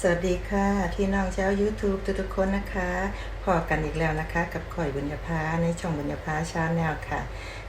สวัสดีค่ะพี่น้องชาว YouTube ทุกๆคนนะคะพอกันอีกแล้วนะคะ กับข่อยบุญญาภาในช่องบุญญาภาชาแนลค่ะ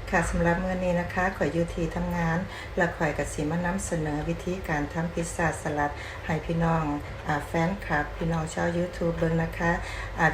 ค่ะสำหรับเมื้อนี้นะคะข่อยยูทีทำงาน และข่อยกับสีมานำเสนอวิธีการทำพิซซ่าสลัด ให้พี่น้องอแฟนคลับ พี่น้องชาว YouTube เบิ่งนะคะ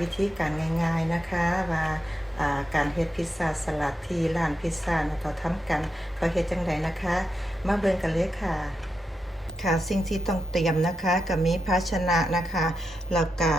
วิธีการง่ายๆนะคะว่าการเฮ็ดพิซซ่าสลัดที่ร้านพิซซ่านะเขาทำกันเขาเฮ็ดจังไดนะคะ มาเบิ่งกันเลยค่ะ ค่ะสิ่งที่ต้องเตรียมนะคะก็มีภาชนะนะคะแล้วก็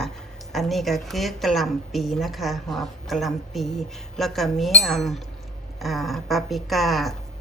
อันนี้ก็คือกระลำปีนะคะหัวกระลำปี แล้วก็มีอ่าปาปิก้า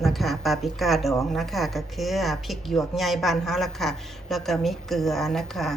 นะคะปาปิก้าดองนะคะก็คือพริกหยวกใหญ่บานเฮาละค่ะ แล้วก็มีเกลือนะคะ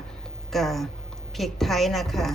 กับพริกไทยนะคะ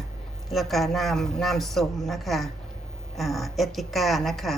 แล้วก็น้ำน้ำส้มนะคะอ่าเอติก้านะคะ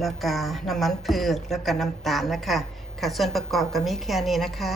แล้วก็น้ำมันพืชแล้วก็น้ำตาลนะคะค่ะส่วนประกอบก็มีแค่นี้นะคะ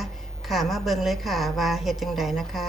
ค่ะมาเบิ่งเลยค่ะว่าเฮ็ดจังใดนะคะ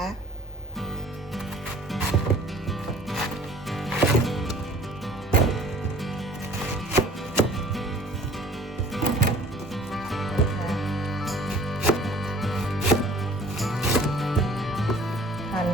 พัน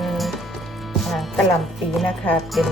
อ่ากระหล่ำปีนะคะเป็น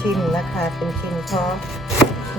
ชิ้นนะคะ เป็นชิ้นเพอ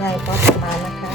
ใหญ่พอประมาณนะคะ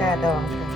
กาดองค่ะ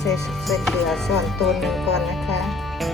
ใส่ใส่เกลือส่วนตัวหนึ่งก่อนนะคะ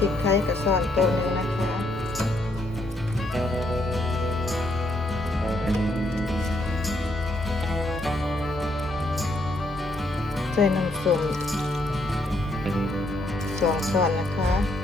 พริกไทยกับซอนตัวหนึ่งนะคะใส่น้ำส้มสองช้อนนะคะ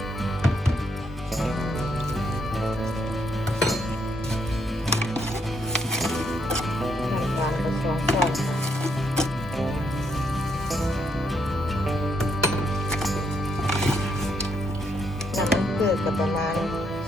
น้ำมันเกือบประมาณ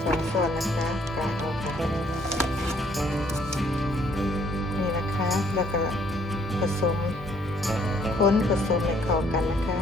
สองช้อนนะคะกากเอาค่ะนี่นะคะแล้วก็ผสมค้นผสมให้เข้ากันนะคะ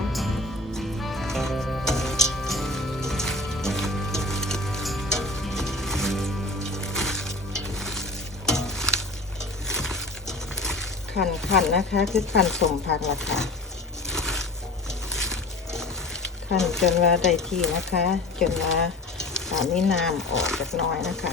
ขันขันนะคะ คือขันสมผักนะคะ ขันจนว่าได้ที่นะคะ จนว่าตอนนี้น้ำออกจากน้อยนะคะ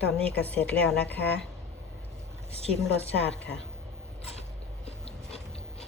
ตอนนี้ก็เสร็จแล้วนะคะ ชิมรสชาติค่ะ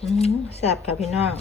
อืมแซ่บค่ะพี่น้อง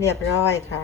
เรียบร้อยค่ะ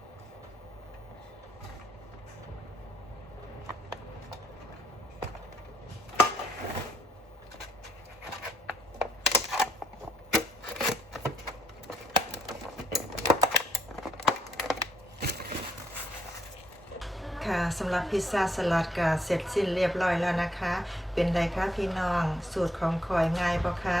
ค่ะสำหรับพิซซ่าสลัดก็เสร็จสิ้นเรียบร้อยแล้วนะคะ เป็นไดคะพี่น้องสูตรของคอยง่ายปะคะ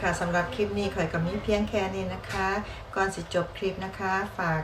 ค่ะสำหรับคลิปนี้คอยก็มีเพียงแค่นี้นะคะ ก่อนสิจบคลิปนะคะ ฝาก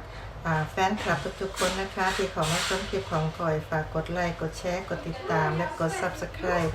าแฟนคลับทุกๆคนนะคะ ที่เขอมาชมคลิปของข่อย ฝากกดไลค์กดแชร์กดติดตาม และกด Subscribe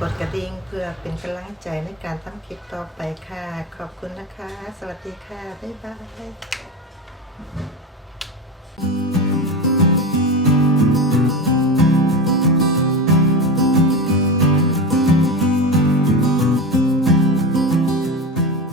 กดกระดิ่งเพื่อเป็นกำลังใจในการทำคลิปต่อไปค่ะ ขอบคุณนะคะ สวัสดีค่ะบ๊ายบาย